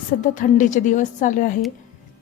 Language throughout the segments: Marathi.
सध्या थंडीचे दिवस चालू आहे.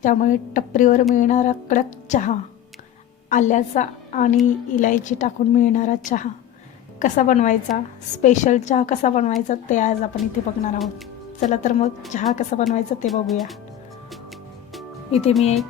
त्यामुळे टपरीवर मिळणारा कडक चहा आल्याचा आणि इलायची टाकून मिळणारा चहा कसा बनवायचा? स्पेशल चहा कसा बनवायचा? ते आज आपण इथे बघणार आहोत. चला तर मग चहा कसा बनवायचा ते बघूया. इथे मी एक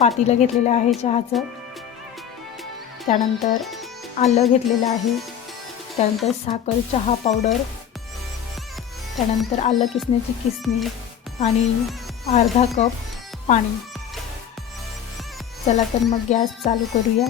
पातीलं घेतलेलं आहे चहाचं. त्यानंतर आलं घेतलेलं आहे. त्यानंतर साखर चहा पावडर त्यानंतर आलं किसण्याची किसणी आणि अर्धा कप पाणी. चला तर मग गॅस चालू करूया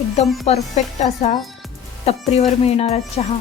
एकदम परफेक्ट असा टपरीवर मिळणारा चहा.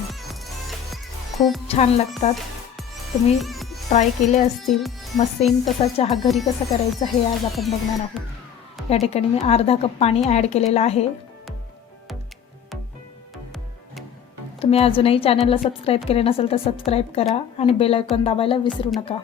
खूप छान लागतात. तुम्ही ट्राय केले असतील मग सेम तसा चहा घरी कसा करायचा हे आज आपण बघणार आहोत. या ठिकाणी मी अर्धा कप पाणी ॲड केलेलं आहे. तुम्ही अजूनही चॅनलला सबस्क्राईब केले नसेल तर सबस्क्राईब करा आणि बेल आयकॉन दाबायला विसरू नका.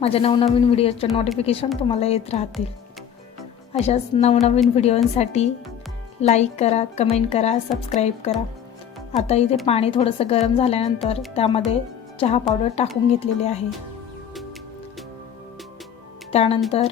माझ्या नवनवीन व्हिडिओचे नोटिफिकेशन तुम्हाला येत राहतील. अशाच नवनवीन व्हिडिओंसाठी लाईक करा कमेंट करा सबस्क्राईब करा. आता इथे पाणी थोडंसं गरम झाल्यानंतर त्यामध्ये चहा पावडर टाकून घेतलेली आहे. त्यानंतर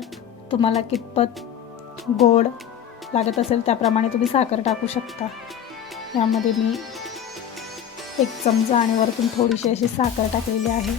तुम्हाला कितपत गोड लागत असेल त्याप्रमाणे तुम्ही साखर टाकू शकता. यामध्ये मी एक चमचा आणि वरतून थोडीशी अशी साखर टाकलेली आहे.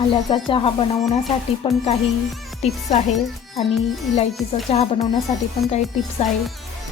आल्याचा चहा बनवण्यासाठी पण काही टिप्स आहे आणि इलायचीचा चहा बनवण्यासाठी पण काही टिप्स आहे.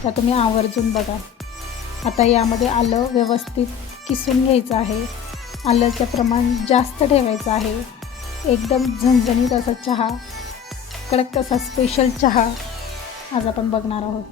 त्या तुम्ही आवर्जून बघा. आता यामध्ये आलं व्यवस्थित किसून घ्यायचं आहे. आल्याचं प्रमाण जास्त ठेवायचं आहे. एकदम झणझणीत असा चहा. कडक असा स्पेशल चहा. आज आपण बघणार आहोत.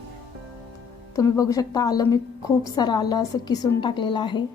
तुम्ही बघू शकता आलं मी खूप सारं आलं असं किसून टाकलेलं आहे.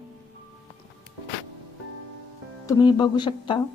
तुम्ही बघू शकता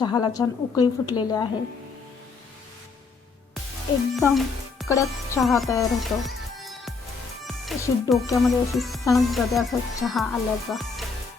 चहाला छान उकळी फुटलेली आहे. एकदम कडक चहा तयार होतो. अशी डोक्यामध्ये अशी सणक जाते असा चहा आल्याचा.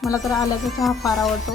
मला तर आल्याचा चहा फार आवडतो.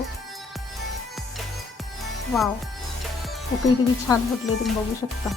वाव. उकळी किती छान फुटली तुम्ही बघू शकता.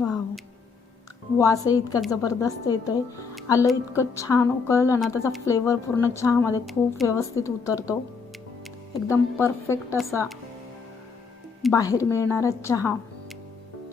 वाव. वासही इतका जबरदस्त येतो आहे आलं इतकं छान उकळलं ना त्याचा फ्लेवर पूर्ण चहामध्ये खूप व्यवस्थित उतरतो. एकदम परफेक्ट असा बाहेर मिळणारा चहा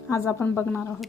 आज आपण बघणार आहोत.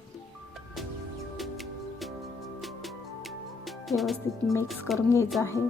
व्यवस्थित मिक्स करून घ्यायचं आहे.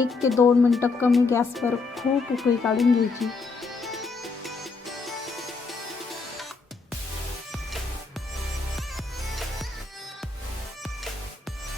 एक ते दोन मिनटं कमी गॅसवर खूप उकळी काढून घ्यायची.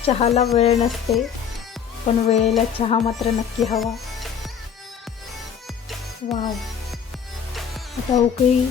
चहाला वेळ नसते पण वेळेला चहा मात्र नक्की हवा. वाव. आता उकळी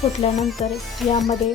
फुटल्यानंतर यामध्ये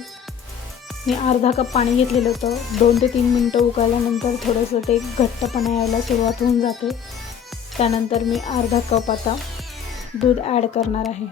मी अर्धा कप पाणी घेतलेलं होतं. दोन ते तीन मिनटं उकळल्यानंतर थोडंसं ते घट्टपणा यायला सुरुवात होऊन जाते. त्यानंतर मी अर्धा कप आता दूध ॲड करणार आहे.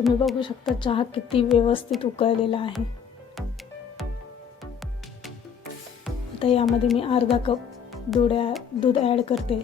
तुम्ही बघू शकता चहा किती व्यवस्थित उकळलेला आहे. आता यामध्ये मी अर्धा कप दूध दूध ॲड करते.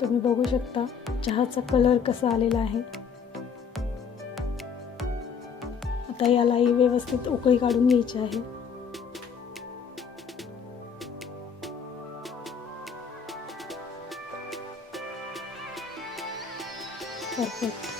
तुम्ही बघू शकता चहाचा कलर कसा आलेला आहे. आता यालाही व्यवस्थित उकळी काढून घ्यायची आहे. परफेक्ट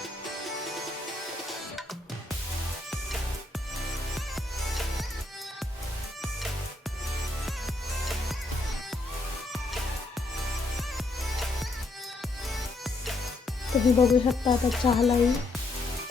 तुम्ही बघू शकता आता चहालाही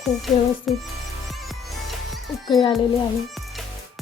खूप व्यवस्थित उकळी आलेली आहे.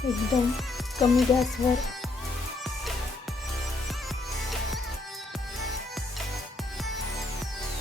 एकदम कमी गॅसवर.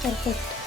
परफेक्ट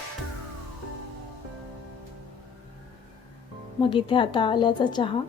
मग इथे आता आल्याचा चहा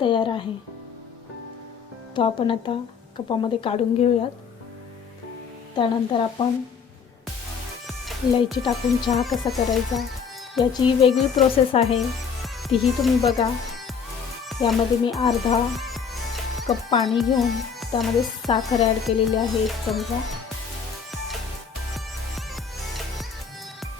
तयार आहे. तो आपण आता कपामध्ये काढून घेऊयात. त्यानंतर आपण इलायची टाकून चहा कसा करायचा याची वेगळी प्रोसेस आहे. तीही तुम्ही बघा. यामध्ये मी अर्धा कप पाणी घेऊन त्यामध्ये साखर ॲड केलेली आहे एक चमचा.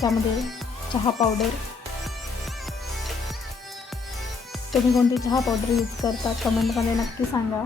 त्यामध्ये चहा पावडर. तुम्ही कोणती चहा पावडर यूज करता? कमेंटमध्ये नक्की सांगा.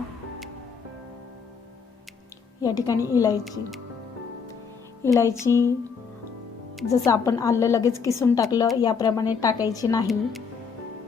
या ठिकाणी इलायची. इलायची जसं आपण आलं लगेच किसून टाकलं याप्रमाणे टाकायची नाही.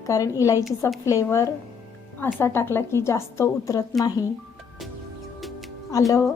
कारण इलायचीचा फ्लेवर असा टाकला की जास्त उतरत नाही. आलं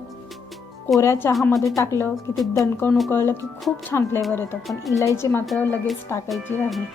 कोऱ्या चहामध्ये टाकलं की ते दणकन उकळलं की खूप छान फ्लेवर येतो. पण इलायची मात्र लगेच टाकायची नाही.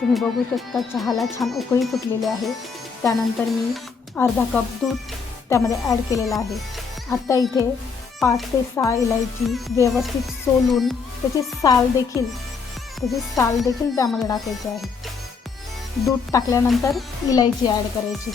तुम्ही बघू शकता चहाला छान उकळी फुटलेली आहे. त्यानंतर मी अर्धा कप दूध त्यामध्ये ॲड केलेलं आहे. आत्ता इथे पाच ते सहा इलायची व्यवस्थित सोलून त्याची साल देखील त्याची साल देखील त्यामध्ये टाकायची आहे. दूध टाकल्यानंतर इलायची ॲड करायची.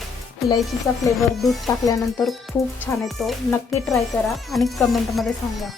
इलायचीचा फ्लेवर दूध टाकल्यानंतर खूप छान येतो. नक्की ट्राय करा आणि कमेंटमध्ये सांगा.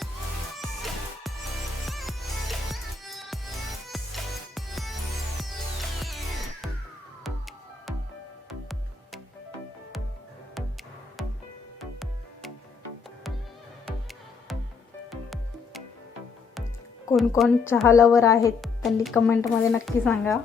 कोण कोण चहा लवर आहेत त्यांनी कमेंटमध्ये नक्की सांगा.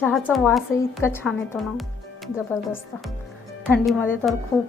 चहाचा वासही इतका छान येतो ना जबरदस्त. थंडीमध्ये तर खूप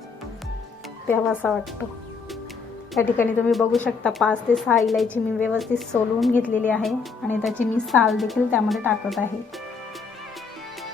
प्यावासा वाटतो. त्या ठिकाणी तुम्ही बघू शकता पाच ते सहा इलायची मी व्यवस्थित सोलवून घेतलेली आहे आणि त्याची मी साल देखील त्यामध्ये टाकत आहे.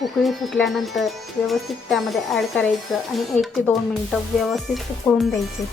उकळी फुटल्यानंतर व्यवस्थित त्यामध्ये ॲड करायचं आणि एक ते दोन मिनटं व्यवस्थित उकळून द्यायचे.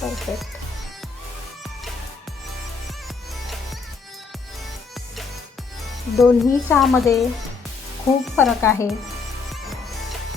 परफेक्ट दोन्ही चहामध्ये खूप फरक आहे.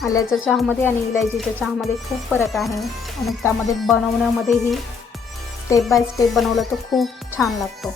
आल्याच्या चहामध्ये आणि इलायचीच्या चहामध्ये खूप फरक आहे. आणि त्यामध्ये बनवण्यामध्येही स्टेप बाय स्टेप बनवलं तर खूप छान लागतो.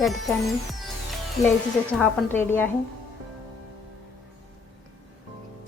या ठिकाणी इलायचीचा चहा पण रेडी आहे.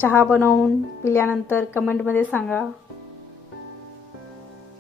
चहा बनवून पिल्यानंतर कमेंटमध्ये सांगा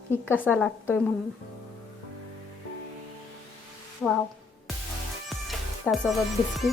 की कसा लागतोय म्हणून. वाव त्यासोबत बिस्किट.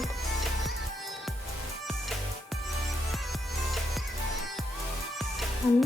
आणि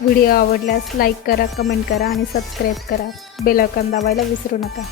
व्हिडिओ आवडल्यास लाईक करा कमेंट करा आणि सबस्क्राईब करा. बेल आयकॉन दाबायला विसरू नका.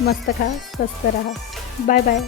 मस्त खा स्वस्त राहा. Bye bye.